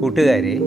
കൂട്ടുകാരെ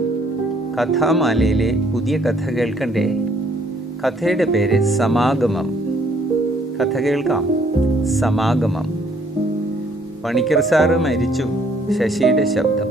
കഥാമാലയിലെ പുതിയ കഥ കേൾക്കണ്ടേ? കഥയുടെ പേര് സമാഗമം. കഥ കേൾക്കാം. സമാഗമം. പണിക്കർ സാറ് മരിച്ചു. ശശിയുടെ ശബ്ദം.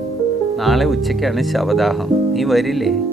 നാളെ ഉച്ചയ്ക്കാണ് ശവദാഹം. നീ വരില്ലേ?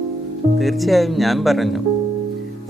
തീർച്ചയായും ഞാൻ പറഞ്ഞു.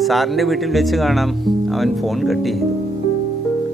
സാറിന്റെ വീട്ടിൽ വെച്ച് കാണാം. അവൻ ഫോൺ കട്ട് ചെയ്തു.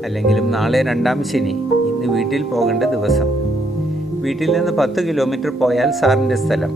അല്ലെങ്കിലും നാളെ രണ്ടാം ശനി. ഇന്ന് വീട്ടിൽ പോകേണ്ട ദിവസം. വീട്ടിൽ നിന്ന് പത്ത് കിലോമീറ്റർ പോയാൽ സാറിന്റെ സ്ഥലം.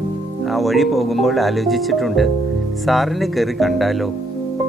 ആ വഴി പോകുമ്പോൾ ആലോചിച്ചിട്ടുണ്ട് സാറിനെ കയറി കണ്ടാലോ?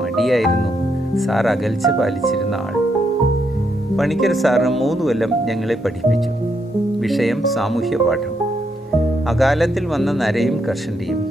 മടിയായിരുന്നു. സാർ അകൽച്ച പാലിച്ചിരുന്ന ആൾ. പണിക്കർ സാറിന് മൂന്ന് കൊല്ലം ഞങ്ങളെ പഠിപ്പിച്ചു. വിഷയം സാമൂഹ്യ പാഠം. അകാലത്തിൽ വന്ന നരയും കഷണ്ടിയും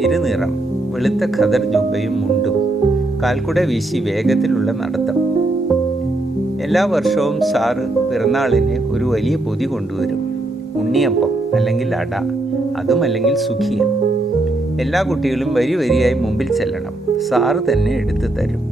ഇരുനിറം വെളുത്ത ഖദർ ജുബയും മുണ്ടും. കാൽക്കുട വീശി വേഗത്തിലുള്ള നടത്തം. എല്ലാ വർഷവും സാറ് പിറന്നാളിന് ഒരു വലിയ പൊതി കൊണ്ടുവരും. ഉണ്ണിയപ്പം അല്ലെങ്കിൽ അട അതും അല്ലെങ്കിൽ സുഖിയൻ. എല്ലാ കുട്ടികളും വരി വരിയായി മുമ്പിൽ ചെല്ലണം. സാറ് തന്നെ എടുത്തു തരും.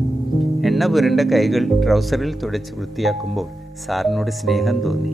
എണ്ണ പുരണ്ട കൈകൾ ട്രൗസറിൽ തുടച്ച് വൃത്തിയാക്കുമ്പോൾ സാറിനോട് സ്നേഹം തോന്നി.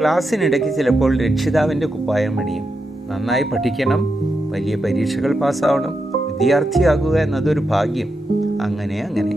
ക്ലാസ്സിനിടയ്ക്ക് ചിലപ്പോൾ രക്ഷിതാവിന്റെ കുപ്പായം അണിയും. നന്നായി പഠിക്കണം വലിയ പരീക്ഷകൾ പാസ്സാവണം വിദ്യാർത്ഥിയാകുക എന്നതൊരു ഭാഗ്യം. അങ്ങനെ അങ്ങനെ.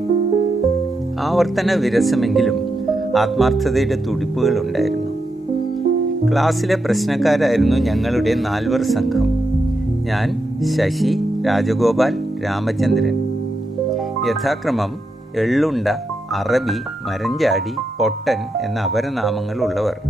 ആവർത്തന വിരസമെങ്കിലും ആത്മാർത്ഥതയുടെ തുടിപ്പുകൾ ഉണ്ടായിരുന്നു. ക്ലാസ്സിലെ പ്രശ്നക്കാരായിരുന്നു ഞങ്ങളുടെ നാൽവർ സംഘം. ഞാൻ ശശി രാജഗോപാൽ രാമചന്ദ്രൻ. യഥാക്രമം എള്ളുണ്ട അറബി മരഞ്ചാടി പൊട്ടൻ എന്ന അപരനാമങ്ങൾ ഉള്ളവർ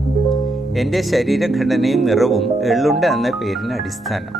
എന്റെ ശരീരഘടനയും നിറവും എള്ളുണ്ട എന്ന പേരിന് അടിസ്ഥാനം.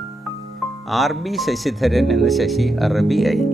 ആർ ബി ശശിധരൻ എന്ന ശശി അറബിയായി.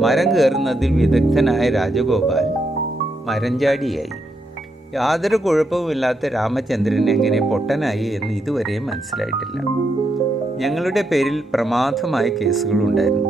മരം കയറുന്നതിൽ വിദഗ്ധനായ രാജഗോപാൽ മരഞ്ചാടിയായി. യാതൊരു കുഴപ്പവുമില്ലാത്ത രാമചന്ദ്രൻ എങ്ങനെ പൊട്ടനായി എന്ന് ഇതുവരെ മനസ്സിലായിട്ടില്ല. ഞങ്ങളുടെ പേരിൽ പ്രമാദമായ കേസുകളുണ്ടായിരുന്നു.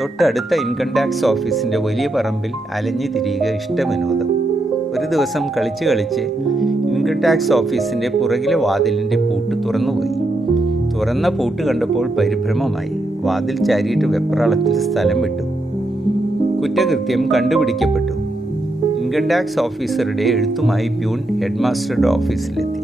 തൊട്ടടുത്ത ഇൻകം ടാക്സ് ഓഫീസിന്റെ വലിയ പറമ്പിൽ അലഞ്ഞു തിരിയുക ഇഷ്ടവിനോദം. ഒരു ദിവസം കളിച്ച് കളിച്ച് ഇൻകം ടാക്സ് ഓഫീസിന്റെ പുറകിലെ വാതിലിന്റെ പൂട്ട് തുറന്നുപോയി. തുറന്ന പൂട്ട് കണ്ടപ്പോൾ പരിഭ്രമമായി. വാതിൽ ചാരിയിട്ട് വെപ്രാളത്തിൽ സ്ഥലം വിട്ടു. കുറ്റകൃത്യം കണ്ടുപിടിക്കപ്പെട്ടു. ഇൻകം ടാക്സ് ഓഫീസറുടെ എഴുത്തുമായി പ്യൂൺ ഹെഡ്മാസ്റ്ററുടെ ഓഫീസിലെത്തി.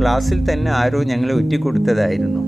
ക്ലാസ്സിൽ തന്നെ ആരോ ഞങ്ങളെ ഒറ്റിക്കൊടുത്തതായിരുന്നു.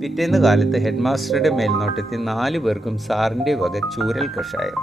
പിറ്റേന്ന് കാലത്ത് ഹെഡ്മാസ്റ്ററുടെ മേൽനോട്ടത്തിൽ നാലു പേർക്കും സാറിന്റെ വക ചൂരൽ കഷായം.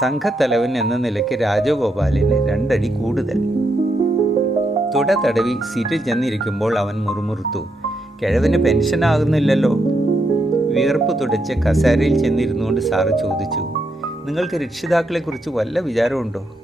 സംഘത്തലവൻ എന്ന നിലയ്ക്ക് രാജഗോപാലിന് രണ്ടടി കൂടുതൽ. തുട തടവി സീറ്റിൽ ചെന്നിരിക്കുമ്പോൾ അവൻ മുറുമുറുത്തു. കിഴവിന് പെൻഷൻ ആകുന്നില്ലല്ലോ വിയർപ്പ് തുടച്ച് കസാരയിൽ ചെന്നിരുന്നുകൊണ്ട് സാറ് ചോദിച്ചു. നിങ്ങൾക്ക് രക്ഷിതാക്കളെക്കുറിച്ച് വല്ല വിചാരമുണ്ടോ?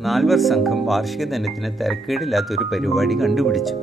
നാൽവർ സംഘം വാർഷിക ദിനത്തിന് തിരക്കേടില്ലാത്തൊരു പരിപാടി കണ്ടുപിടിച്ചു.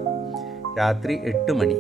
രാത്രി എട്ട് മണി.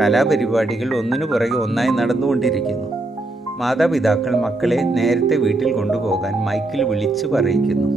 കലാപരിപാടികൾ ഒന്നിനു പുറകെ ഒന്നായി നടന്നുകൊണ്ടിരിക്കുന്നു. മാതാപിതാക്കൾ മക്കളെ നേരത്തെ വീട്ടിൽ കൊണ്ടുപോകാൻ മൈക്കിൽ വിളിച്ചു പറയിക്കുന്നു.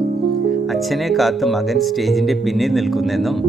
അച്ഛനെ കാത്ത് മകൻ സ്റ്റേജിന്റെ പിന്നിൽ നിൽക്കുന്നെന്നും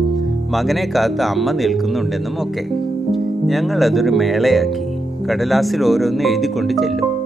മകനെ കാത്ത് അമ്മ നിൽക്കുന്നുണ്ടെന്നും ഒക്കെ. ഞങ്ങൾ അതൊരു മേളയാക്കി. കടലാസിൽ ഓരോന്ന് എഴുതിക്കൊണ്ട് ചെല്ലും.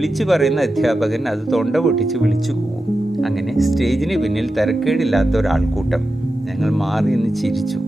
വിളിച്ചു പറയുന്ന അധ്യാപകൻ അത് തൊണ്ട പൊട്ടിച്ച് വിളിച്ചു പോവും അങ്ങനെ സ്റ്റേജിന് പിന്നിൽ തിരക്കേടില്ലാത്ത ഒരാൾക്കൂട്ടം ഞങ്ങൾ മാറി നിന്ന് ചിരിച്ചു.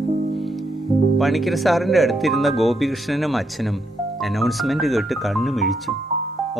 പണിക്കർ സാറിന്റെ അടുത്തിരുന്ന ഗോപികൃഷ്ണനും അച്ഛനും അനൗൺസ്മെന്റ് കേട്ട് കണ്ണു മിഴിച്ചു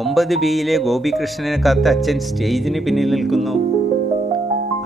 ഒമ്പത് ബിയിലെ ഗോപികൃഷ്ണനെ കാത്ത അച്ഛൻ സ്റ്റേജിന് പിന്നിൽ നിൽക്കുന്നു.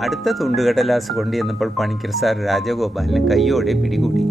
അടുത്ത തുണ്ടുകടലാസ് കൊണ്ടുചെന്നപ്പോൾ പണിക്കർ സാർ രാജഗോപാലിനെ കയ്യോടെ പിടികൂടി.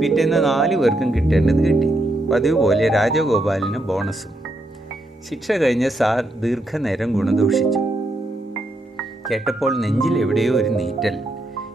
പിറ്റേന്ന് നാലു പേർക്കും കിട്ടേണ്ടത് കിട്ടി. പതിവ് പോലെ രാജഗോപാലിന് ബോണസും. ശിക്ഷ കഴിഞ്ഞ സാർ ദീർഘനേരം ഗുണദോഷിച്ചു. കേട്ടപ്പോൾ നെഞ്ചിൽ എവിടെയോ ഒരു നീറ്റൽ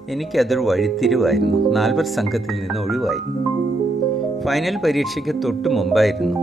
എനിക്കതൊരു വഴിത്തിരിവായിരുന്നു. നാൽവർ സംഘത്തിൽ നിന്ന് ഒഴിവായി. ഫൈനൽ പരീക്ഷയ്ക്ക് തൊട്ടു മുമ്പായിരുന്നു.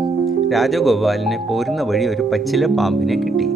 രാജഗോപാലിനെ പോരുന്ന വഴി ഒരു പച്ചില പാമ്പിനെ കിട്ടി.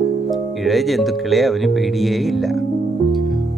ഇഴയ ജന്തുക്കളെ അവന് പേടിയേയില്ല.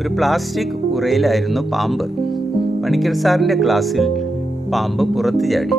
ഒരു പ്ലാസ്റ്റിക് ഉറയിലായിരുന്നു പാമ്പ്. പണിക്കർ സാറിന്റെ ക്ലാസ്സിൽ പാമ്പ് പുറത്തു ചാടി.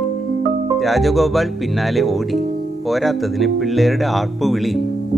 രാജഗോപാൽ പിന്നാലെ ഓടി. പോരാത്തതിന് പിള്ളേരുടെ ആർപ്പ് വിളിയും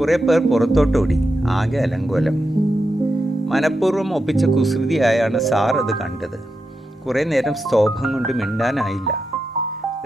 കുറെ പേർ പുറത്തോട്ടോടി ആകെ അലങ്കോലം. മനഃപൂർവം ഒപ്പിച്ച കുസൃതിയായാണ് സാർ അത് കണ്ടത്. കുറേ നേരം സ്തോഭം കൊണ്ട് മിണ്ടാനായില്ല.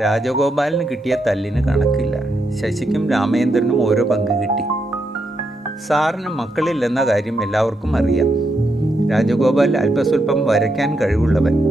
രാജഗോപാലിന് കിട്ടിയ തല്ലിന് കണക്കില്ല. ശശിക്കും രാമേന്ദ്രനും ഓരോ പങ്ക് കിട്ടി. സാറിന് മക്കളില്ലെന്ന കാര്യം എല്ലാവർക്കും അറിയാം. രാജഗോപാൽ അല്പസ്വല്പം വരയ്ക്കാൻ കഴിവുള്ളവൻ.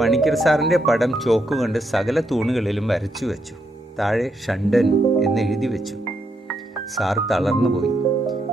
പണിക്കർ സാറിന്റെ പടം ചോക്ക് കൊണ്ട് സകല തൂണുകളിലും വരച്ചു വെച്ചു. താഴെ ഷണ്ടൻ എന്ന് എഴുതി വെച്ചു. സാർ തളർന്നുപോയി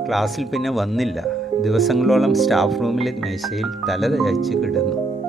ക്ലാസ്സിൽ പിന്നെ വന്നില്ല. ദിവസങ്ങളോളം സ്റ്റാഫ് റൂമിലെ മേശയിൽ തല തയ്ച്ച് കിടന്നു.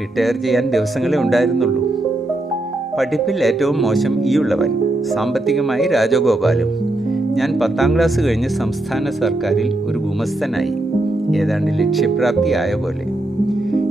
റിട്ടയർ ചെയ്യാൻ ദിവസങ്ങളെ ഉണ്ടായിരുന്നുള്ളൂ. പഠിപ്പിൽ ഏറ്റവും മോശം ഈ ഉള്ളവൻ സാമ്പത്തികമായി രാജഗോപാലും. ഞാൻ പത്താം ക്ലാസ് കഴിഞ്ഞ് സംസ്ഥാന സർക്കാരിൽ ഒരു ഗുമസ്തനായി ഏതാണ്ട് ലക്ഷ്യപ്രാപ്തിയായ പോലെ.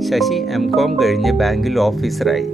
ശശി എം കോം കഴിഞ്ഞ് ബാങ്കിൽ ഓഫീസറായി.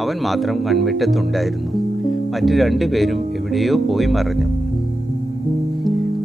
അവൻ മാത്രം കൺവെട്ടത്തുണ്ടായിരുന്നു മറ്റു രണ്ടുപേരും എവിടെയോ പോയി മറഞ്ഞു.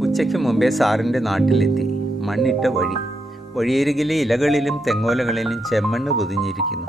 ഉച്ചയ്ക്ക് മുമ്പേ സാറിന്റെ നാട്ടിലെത്തി. മണ്ണിട്ട വഴി. വഴിയരികിലെ ഇലകളിലും തെങ്ങോലകളിലും ചെമ്മണ്ണ് പൊതിഞ്ഞിരിക്കുന്നു.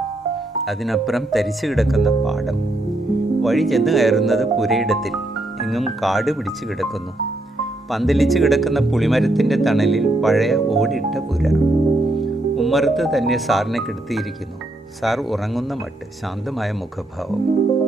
അതിനപ്പുറം തരിച്ചു കിടക്കുന്ന പാടം. വഴി ചെന്ന് കയറുന്നത് പുരയിടത്തിൽ. എങ്ങും കാട് പിടിച്ചു കിടക്കുന്നു. പന്തലിച്ച് കിടക്കുന്ന പുളിമരത്തിന്റെ തണലിൽ പഴയ ഓടിട്ട പുര. ഉമ്മറത്ത് തന്നെ സാറിനെ കിടത്തിയിരിക്കുന്നു. സാർ ഉറങ്ങുന്ന മട്ട് ശാന്തമായ മുഖഭാവം.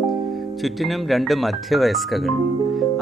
ചുറ്റിനും രണ്ട് മധ്യവയസ്കകൾ.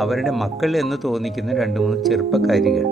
അവരുടെ മക്കൾ എന്ന് തോന്നിക്കുന്ന രണ്ട് മൂന്ന് ചെറുപ്പക്കാരികൾ.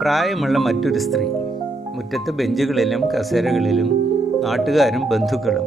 പ്രായമുള്ള മറ്റൊരു സ്ത്രീ. മുറ്റത്ത് ബെഞ്ചുകളിലും കസേരകളിലും നാട്ടുകാരും ബന്ധുക്കളും.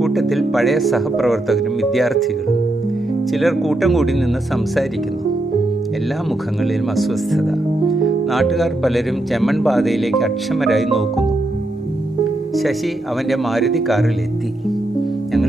കൂട്ടത്തിൽ പഴയ സഹപ്രവർത്തകരും വിദ്യാർത്ഥികളും. ചിലർ കൂട്ടം കൂടി നിന്ന് സംസാരിക്കുന്നു. എല്ലാ മുഖങ്ങളിലും അസ്വസ്ഥത. നാട്ടുകാർ പലരും ചെമ്മൺ പാതയിലേക്ക് അക്ഷമരായി നോക്കുന്നു. ശശി അവന്റെ മാരുതി കാറിലെത്തി.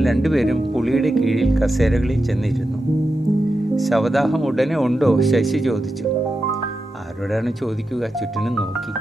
രണ്ടുപേരും പുളിയുടെ കീഴിൽ കസേരകളിൽ ചെന്നിരുന്നു. ശവദാഹം ഉടനെ ഉണ്ടോ? ശശി ചോദിച്ചു. ആരോടാണ് ചോദിക്കുക? ചുറ്റിനും നോക്കി.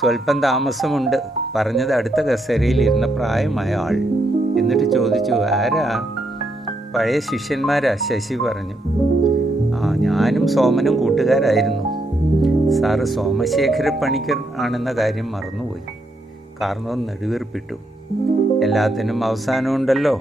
സ്വല്പം താമസമുണ്ട്. പറഞ്ഞത് അടുത്ത കസേരയിൽ ഇരുന്ന പ്രായമായ ആൾ. എന്നിട്ട് ചോദിച്ചു ആരാ? പഴയ ശിഷ്യന്മാരാ ശശി പറഞ്ഞു. ആ ഞാനും സോമനും കൂട്ടുകാരായിരുന്നു. സാറ് സോമശേഖര പണിക്കർ ആണെന്ന കാര്യം മറന്നുപോയി. കാരണം നെടുവീർപ്പിട്ടു. എല്ലാത്തിനും അവസാനമുണ്ടല്ലോ.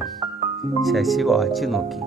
ശശി വാച്ചു നോക്കി.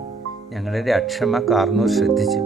ഞങ്ങളുടെ അക്ഷമ കാർന്നൂർ ശ്രദ്ധിച്ചു.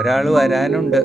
ഒരാൾ വരാനുണ്ട്.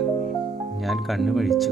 ഞാൻ കണ്ണു കണ്ണുമിഴിച്ചു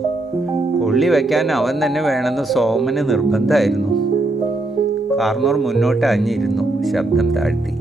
കൊള്ളി വയ്ക്കാൻ അവൻ തന്നെ വേണമെന്ന് സോമന് നിർബന്ധമായിരുന്നു. കാർന്നൂർ മുന്നോട്ട് അഞ്ഞിരുന്നു ശബ്ദം താഴ്ത്തി.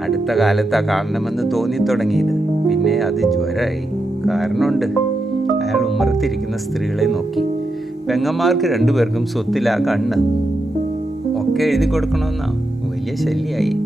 അടുത്ത കാലത്താ കാണണമെന്ന് തോന്നി തുടങ്ങിയത് പിന്നെ അത് ജ്വരമായി കാരണമുണ്ട്. അയാൾ ഉമ്മറത്തിരിക്കുന്ന സ്ത്രീകളെ നോക്കി. പെങ്ങന്മാർക്ക് രണ്ടുപേർക്കും സ്വത്തിലാ കണ്ണ്. ഒക്കെ എഴുതി കൊടുക്കണമെന്നാ? വലിയ ശല്യമായി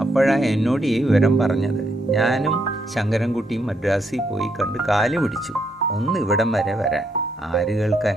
അപ്പോഴാ എന്നോട് ഈ വിവരം പറഞ്ഞത്. ഞാനും ശങ്കരൻകുട്ടിയും മദ്രാസിൽ പോയി കണ്ട് കാൽ പിടിച്ചു. ഒന്ന് ഇവിടം വരെ വരാൻ. ആര് കേൾക്കാൻ?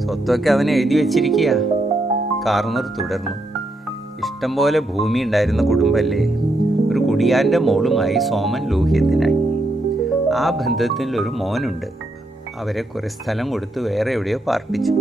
സ്വത്തൊക്കെ അവനെ എഴുതി വച്ചിരിക്കുക കാർണർ തുടർന്നു. ഇഷ്ടം പോലെ ഭൂമി ഉണ്ടായിരുന്ന കുടുംബല്ലേ? ഒരു കുടിയാന്റെ മോളുമായി സോമൻ ലോഹ്യത്തിനായി. ആ ബന്ധത്തിൽ ഒരു മോനുണ്ട്. അവരെ കുറെ സ്ഥലം കൊടുത്ത് വേറെ എവിടെയോ പാർപ്പിച്ചു.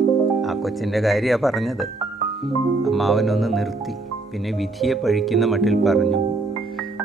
ആ കൊച്ചിന്റെ കാര്യമാണ് പറഞ്ഞത്. അമ്മാവനൊന്ന് നിർത്തി. പിന്നെ വിധിയെ പഴിക്കുന്ന മട്ടിൽ പറഞ്ഞു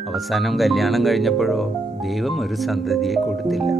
അവസാനം കല്യാണം കഴിഞ്ഞപ്പോഴോ ദൈവം ഒരു സന്തതിയെ കൊടുത്തില്ല.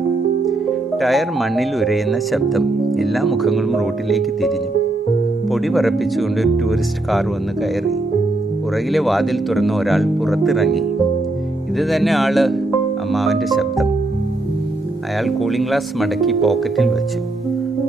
ടയർ മണ്ണിൽ ഉരയുന്ന ശബ്ദം എല്ലാ മുഖങ്ങളും റോട്ടിലേക്ക് തിരിഞ്ഞു. പൊടി പറപ്പിച്ചുകൊണ്ട് ഒരു ടൂറിസ്റ്റ് കാർ വന്ന് കയറി. പുറകിലെ വാതിൽ തുറന്ന ഒരാൾ പുറത്തിറങ്ങി. ഇത് തന്നെ ആൾ അമ്മാവന്റെ ശബ്ദം. അയാൾ കൂളിംഗ് ഗ്ലാസ് മടക്കി പോക്കറ്റിൽ വെച്ചു.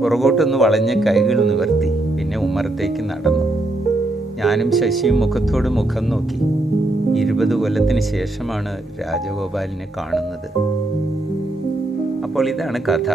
പുറകോട്ടൊന്ന് വളഞ്ഞ് കൈകൾ നിവർത്തി. പിന്നെ ഉമ്മറത്തേക്ക് നടന്നു. ഞാനും ശശിയും മുഖത്തോട് മുഖം നോക്കി. ഇരുപത് കൊല്ലത്തിന് ശേഷമാണ് രാജഗോപാലിനെ കാണുന്നത്. അപ്പോൾ ഇതാണ് കഥ.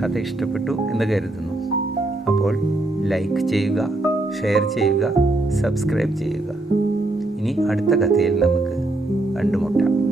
കഥ ഇഷ്ടപ്പെട്ടു എന്ന് കരുതുന്നു. അപ്പോൾ ലൈക്ക് ചെയ്യുക ഷെയർ ചെയ്യുക സബ്സ്ക്രൈബ് ചെയ്യുക. ഇനി അടുത്ത കഥയിൽ നമുക്ക് കണ്ടുമുട്ടാം.